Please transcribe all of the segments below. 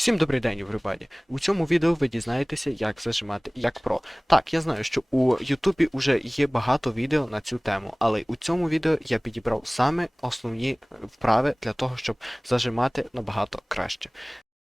Всім добрий день, everybody! У цьому відео ви дізнаєтеся, як зажимати як про. Так, я знаю, що у Ютубі вже є багато відео на цю тему, але у цьому відео я підібрав саме основні вправи для того, щоб зажимати набагато краще.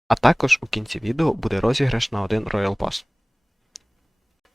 А також у кінці відео буде розіграш на один Royal Pass.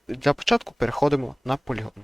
Для початку переходимо на полігон.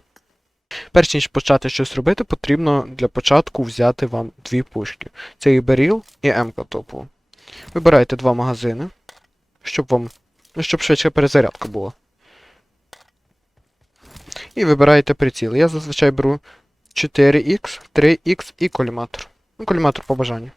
Перш ніж почати щось робити, потрібно для початку взяти вам дві пушки. Це і Беріл, і М-ка топу. Вибираєте два магазини, щоб вам. Щоб швидше перезарядка була. І вибираєте приціл. Я зазвичай беру 4х, 3х і коліматор. Ну, коліматор по бажанню.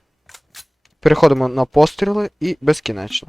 Переходимо на постріли і безкінечно.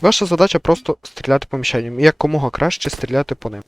Ваша задача просто стріляти по мішеням. І якомога краще стріляти по ним.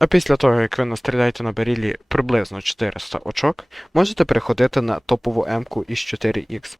А після того, як ви настріляєте на берілі приблизно 400 очок, можете переходити на топову М-ку із 4х.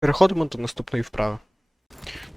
Переходимо до наступної вправи.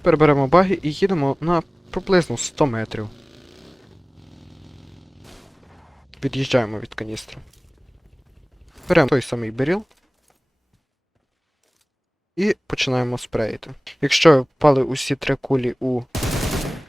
Переберемо баги і їдемо на приблизно 100 метрів. Від'їжджаємо від каністри. Беремо той самий беріл. І починаємо спреїти. Якщо впали усі три кулі у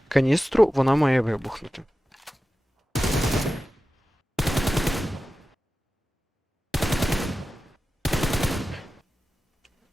каністру, вона має вибухнути.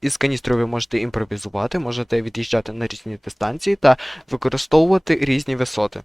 Із каністрою ви можете імпровізувати, можете від'їжджати на різні дистанції та використовувати різні висоти.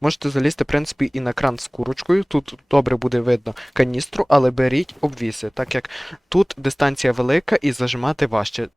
Можете залізти, в принципі, і на кран з курочкою. Тут добре буде видно каністру, але беріть обвіси, так як тут дистанція велика і зажимати важче.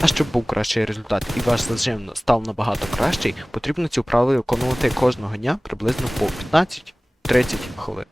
А щоб був кращий результат і ваш зажим став набагато кращий, потрібно цю вправи виконувати кожного дня приблизно по 15-30 хвилин.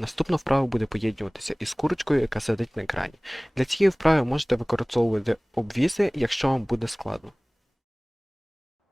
Наступна вправа буде поєднуватися із курочкою, яка сидить на екрані. Для цієї вправи можете використовувати обвіси, якщо вам буде складно.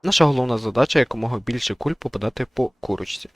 Наша головна задача якомога більше куль попадати по курочці.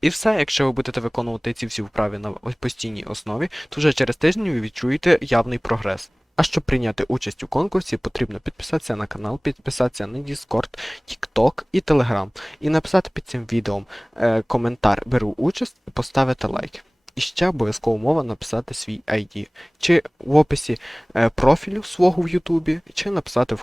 І все, якщо ви будете виконувати ці всі вправи на постійній основі, то вже через тиждень ви відчуєте явний прогрес. А щоб прийняти участь у конкурсі, потрібно підписатися на канал, підписатися на Discord, TikTok і Telegram. І написати під цим відео е, коментар Беру участь і поставити лайк. І ще обов'язково мова написати свій ID. Чи в описі е, профілю свого в Ютубі, чи написати в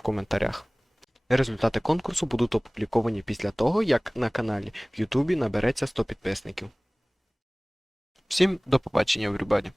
коментарях. Результати конкурсу будуть опубліковані після того, як на каналі в Ютубі набереться 100 підписників. Всім до побачення, everybody!